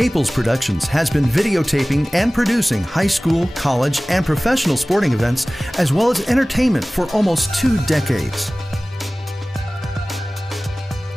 Caples Productions has been videotaping and producing high school, college, and professional sporting events, as well as entertainment for almost two decades.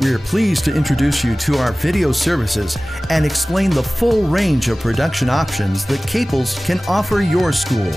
We are pleased to introduce you to our video services and explain the full range of production options that Caples can offer your school.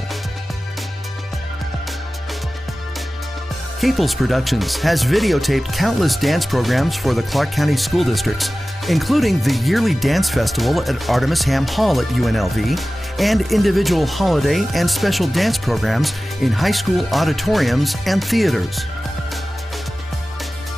Caples Productions has videotaped countless dance programs for the Clark County School Districts, including the yearly dance festival at Artemus Ham Hall at UNLV and individual holiday and special dance programs in high school auditoriums and theaters.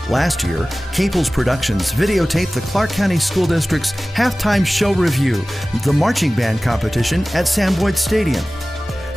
Last year, Caples Productions videotaped the Clark County School District's halftime show review, the marching band competition at Sam Boyd Stadium.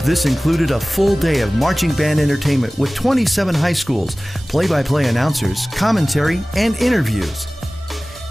This included a full day of marching band entertainment with 27 high schools, play by play announcers, commentary, and interviews.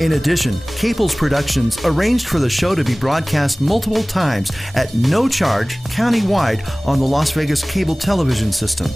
In addition, Caples Productions arranged for the show to be broadcast multiple times at no charge countywide on the Las Vegas cable television system.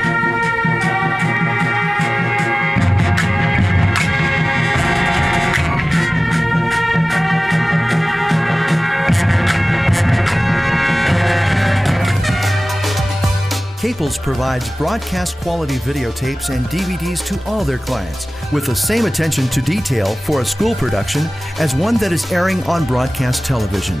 Caples provides broadcast quality videotapes and DVDs to all their clients with the same attention to detail for a school production as one that is airing on broadcast television.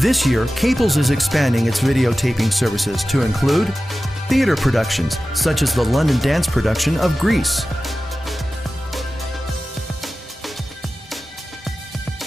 This year, Caples is expanding its videotaping services to include theater productions, such as the London dance production of Grease,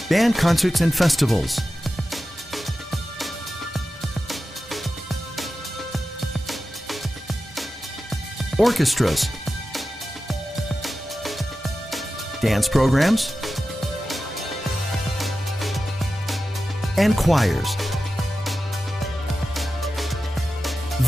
band concerts and festivals, orchestras, dance programs, and choirs.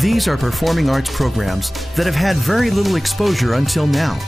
These are performing arts programs that have had very little exposure until now.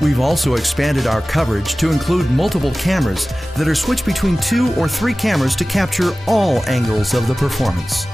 We've also expanded our coverage to include multiple cameras that are switched between two or three cameras to capture all angles of the performance.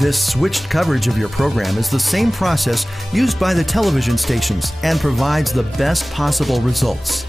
This switched coverage of your program is the same process used by the television stations and provides the best possible results.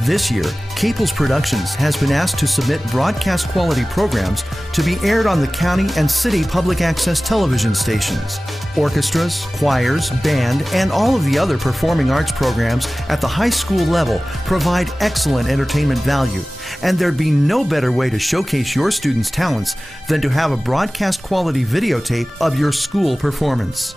This year, Caples Productions has been asked to submit broadcast quality programs to be aired on the county and city public access television stations. Orchestras, choirs, band, and all of the other performing arts programs at the high school level provide excellent entertainment value, and there'd be no better way to showcase your students' talents than to have a broadcast quality videotape of your school performance.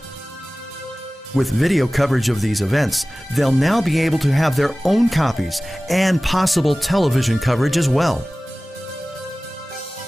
With video coverage of these events, they'll now be able to have their own copies and possible television coverage as well.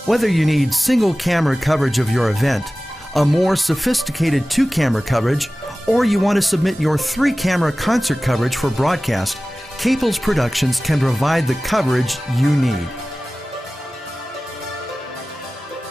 Whether you need single camera coverage of your event, a more sophisticated two camera coverage, or you want to submit your three camera concert coverage for broadcast, Caples Productions can provide the coverage you need.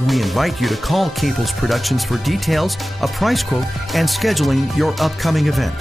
We invite you to call Caples Productions for details, a price quote, and scheduling your upcoming event.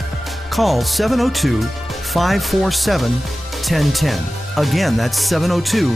Call 702 547 1010. Again, that's 702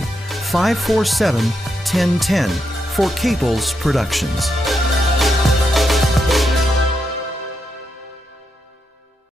547 1010 for Caples Productions.